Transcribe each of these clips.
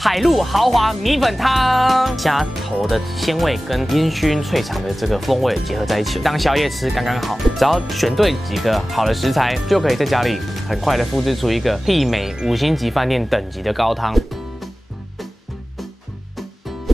海陆豪华米粉汤，虾头的鲜味跟烟熏脆肠的这个风味结合在一起，当宵夜吃刚刚好。只要选对几个好的食材，就可以在家里很快的复制出一个媲美五星级饭店等级的高汤。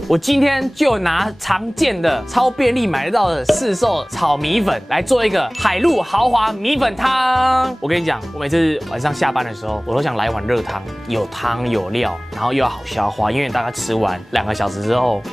我今天就拿常见的、超便利买得到的市售炒米粉来做一个海陆豪华米粉汤。我跟你讲，我每次晚上下班的时候，我都想来碗热汤，有汤有料，然后又要好消化，因为大概吃完两个小时之后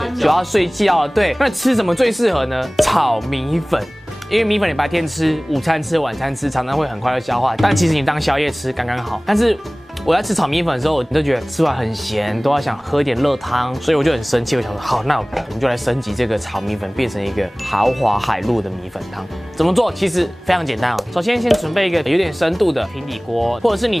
就要睡觉了。对，那吃什么最适合呢？炒米粉。因为米粉你白天吃、午餐吃、晚餐吃，常常会很快就消化，但其实你当宵夜吃刚刚好。但是我在吃炒米粉的时候，你都觉得吃完很咸，都要想喝点热汤，所以我就很生气。我想说，好，那我们就来升级这个炒米粉，变成一个豪华海陆的米粉汤。怎么做？其实非常简单哦。首先，先准备一个有点深度的平底锅，或者是你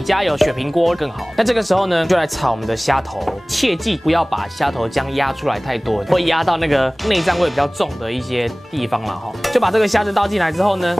家有雪平锅更好。那这个时候呢，就来炒我们的虾头。切记不要把虾头浆压出来太多，会压到那个内脏味比较重的一些地方了哈。就把这个虾子倒进来之后呢。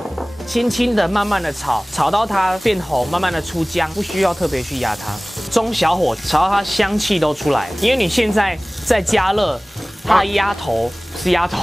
轻轻的、慢慢的炒，炒到它变红，慢慢的出浆，不需要特别去压它。中小火炒到它香气都出来，因为你现在在加热，它的鸭头是鸭头，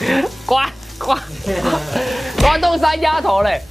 呱呱，关东山鸭头嘞，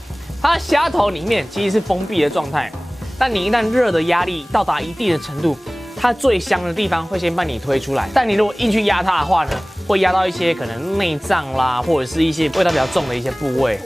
它的虾头里面其实是封闭的状态，但你一旦热的压力到达一定的程度，它最香的地方会先帮你推出来。但你如果硬去压它的话呢，会压到一些可能内脏啦，或者是一些味道比较重的一些部位。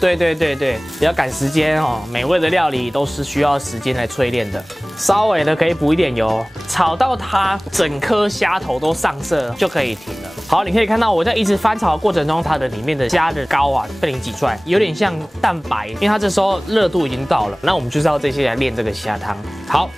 对对对对，比较赶时间哦。美味的料理都是需要时间来淬炼的。稍微的可以补一点油，炒到它整颗虾头都上色就可以停了。好，你可以看到我在一直翻炒的过程中，它的里面的虾的膏啊被你挤出来，有点像蛋白，因为它这时候热度已经到了。那我们就是要这些来炼这个虾汤。好，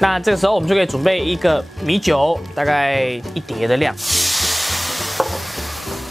那这个时候我们就可以准备一个米酒，大概一碟的量。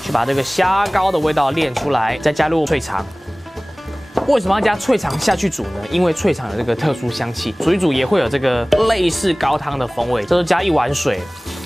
去把这个虾膏的味道炼出来，再加入脆肠。为什么要加脆肠下去煮呢？因为脆肠有这个特殊香气，煮一煮也会有这个类似高汤的风味。这是加一碗水，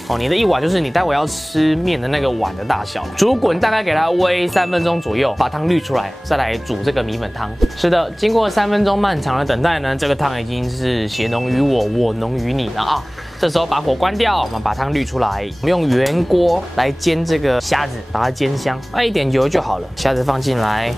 哦，你的一碗就是你待会要吃面的那个碗的大小。煮滚，大概给它煨三分钟左右，把汤滤出来，再来煮这个米粉汤。是的，经过三分钟漫长的等待呢，这个汤已经是血浓于我，我浓于你了啊。这时候把火关掉，我们把汤滤出来。我们用圆锅来煎这个虾子，把它煎香，放一点油就好了。虾子放进来，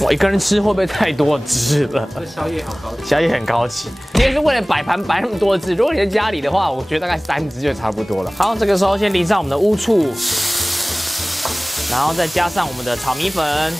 我一个人吃会不会太多汁了？这宵夜好高级，宵夜很高级。今天是为了摆盘摆那么多只，如果你在家里的话，我觉得大概三只就差不多了。好，这个时候先淋上我们的乌醋，然后再加上我们的炒米粉，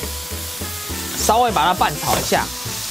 稍微把它拌炒一下，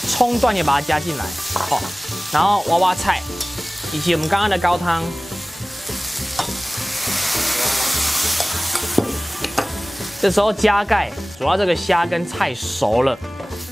葱段也把它加进来，好，然后娃娃菜。以及我们刚刚的高汤，这时候加盖，主要这个虾跟菜熟了，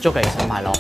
就可以盛盘喽。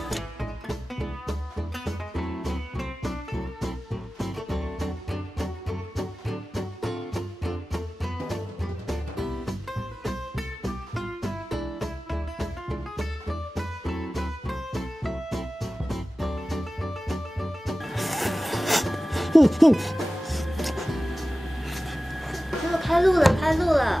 要开路了，开路了！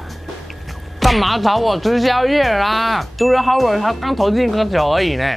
干嘛找我吃宵夜啦？就是 Howard 他刚投进一颗球而已呢。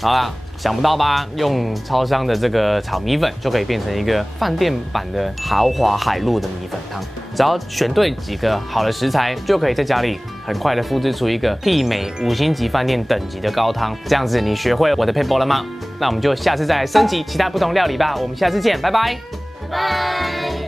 好啦，想不到吧？用超商的这个炒米粉就可以变成一个饭店版的豪华海陆的米粉汤。只要选对几个好的食材，就可以在家里很快的复制出一个媲美五星级饭店等级的高汤。这样子，你学会我的配波了吗？那我们就下次再来升级其他不同料理吧。我们下次见，拜拜。拜拜。